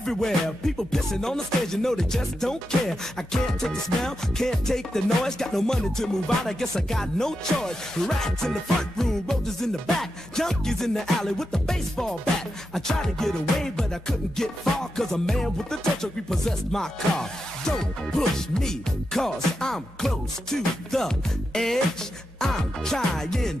everywhere. People pissing on the stage, you know they just don't care. I can't take the smell, can't take the noise. Got no money to move out, I guess I got no choice. Rats in the front room, roaches in the back. Junkies in the alley with the baseball bat. I tried to get away, but I couldn't get far. Cause a man with a tow truck repossessed my car. Don't push me, cause I'm close to the edge. I'm trying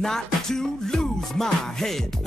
not to lose my head.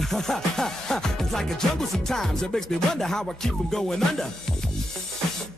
it's like a jungle sometimes. It makes me wonder how I keep from going under.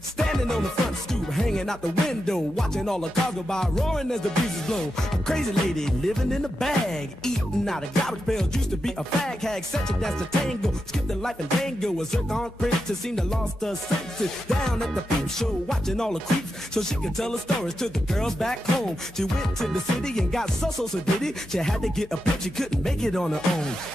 Standing on the front stoop, hanging out the window, watching all the cars go by, roaring as the breezes blow. A crazy lady living in a bag, eating out of garbage pails. Used to be a fag hag, such a dance to tango. Skipped the life and tango. A zircon princess seemed to lost her senses. Down at the peep show, watching all the creeps, so she could tell her stories to the girls back home. She went to the city and got so so so did it. She had to get a pimp, she couldn't make it on her own.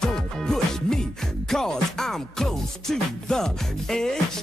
Don't push me, cause I'm close to the edge.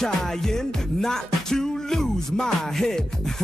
Trying not to lose my head.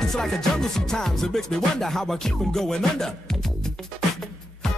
it's like a jungle sometimes, it makes me wonder how I keep from going under.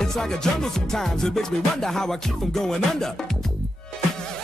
It's like a jungle sometimes, it makes me wonder how I keep from going under.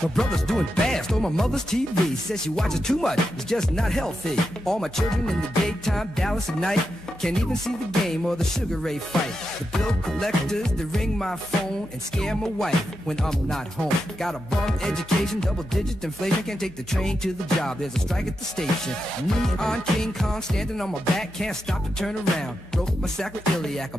My brother's doing fast stole my mother's TV. Says she watches too much, it's just not healthy. All my children in the daytime, Dallas at night. Can't even see the game or the Sugar Ray fight. The bill collectors, they ring my phone and scare my wife when I'm not home. Got a bum education, double digit inflation. Can't take the train to the job, there's a strike at the station. Neon King standing on my back, can't stop to turn around. Broke my sacroiliac, a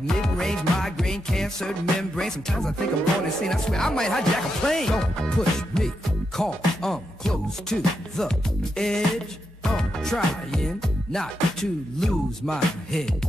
mid-range migraine, cancer membrane. Sometimes I think I'm going insane, I swear I might hijack a plane. Don't push me, call, I'm close to the edge. I'm trying not to lose my head.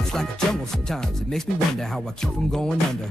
It's like a jungle sometimes, it makes me wonder how I keep from going under.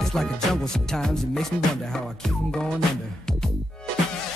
It's like a jungle sometimes, it makes me wonder how I keep from going under.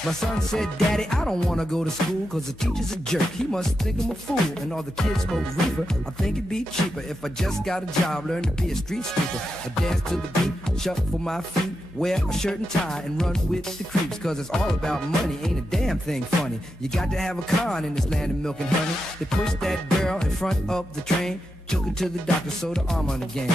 My son said, Daddy, I don't wanna go to school Cause the teacher's a jerk, he must think I'm a fool. And all the kids smoke reefer, I think it'd be cheaper If I just got a job, learn to be a street sweeper. I dance to the beat, shuffle my feet Wear a shirt and tie and run with the creeps Cause it's all about money, ain't a damn thing funny. You got to have a con in this land of milk and honey. They pushed that girl in front of the train Took her to the doctor, sewed her arm on again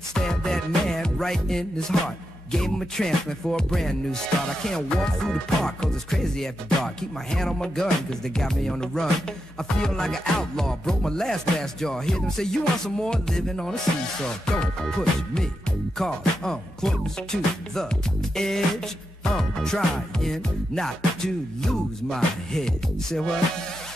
Stabbed that man right in his heart Gave him a transplant for a brand new start. I can't walk through the park cause it's crazy after dark. Keep my hand on my gun cause they got me on the run. I feel like an outlaw, broke my last last jaw. Hear them say, you want some more? Living on a seesaw. Don't push me cause I'm close to the edge. I'm trying not to lose my head. Say what?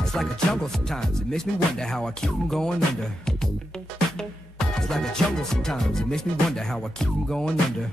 It's like a jungle sometimes. It makes me wonder how I keep from going under. Like a jungle sometimes. It makes me wonder how I keep from going under.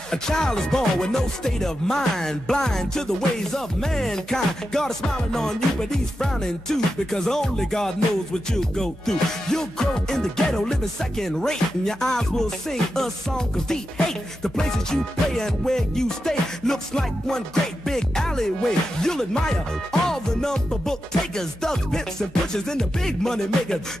A child is born with no state of mind, blind to the ways of mankind. God is smiling on you, but he's frowning too, because only God knows what you'll go through. You'll grow in the ghetto, living second rate, and your eyes will sing a song of deep hate. The places you play and where you stay looks like one great big alleyway. You'll admire all the number book takers, thugs, pimps, and pushers, and the big money makers.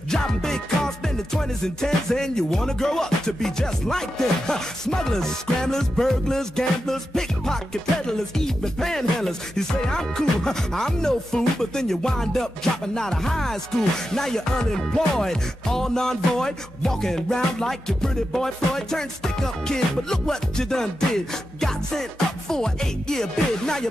Driving big cars, spending 20s and 10s, and you wanna grow up to be just like them. Smugglers, scramblers, burglars, gamblers, pickpocket peddlers, even panhandlers. You say I'm cool, I'm no fool, but then you wind up dropping out of high school. Now you're unemployed, all non-void, walking around like your pretty boy Floyd. Turned stick-up kid, but look what you done did. Got sent up for an eight-year bid. Now your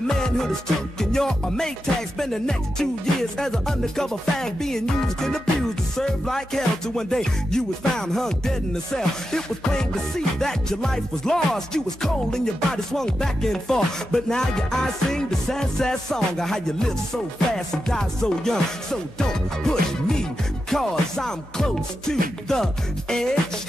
manhood is took and you're a make tag. Spend the next two years as an undercover fag, being used and abused to serve like hell. Till one day you was found hung dead in the cell. It was plain to see that your life was lost. You was cold and your body swung back and forth. But now your eyes sing the sad, sad song of how you live so fast and die so young. So don't push me, cause I'm close to the edge.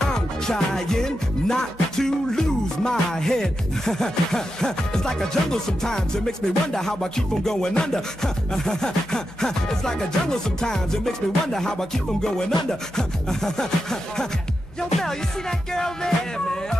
I'm trying not to lose my head. it's like a jungle sometimes, it makes me wonder how I keep from going under. it's like a jungle sometimes, it makes me wonder how I keep from going under. Yo, Mel, you see that girl, man? Yeah, man.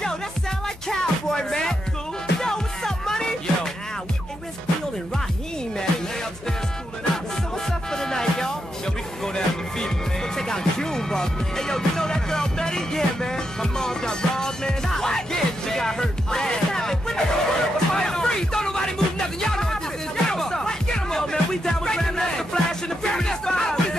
Yo, that sound like cowboy, man. Cool. Yo, what's up, money? Yo. Ah, we, hey, where's Field and Raheem, man? Lay upstairs cooling out. So what's up for the night, y'all? Yo, we can go down to Fever, man. Take a got a June bug, man. Hey, yo, you know that girl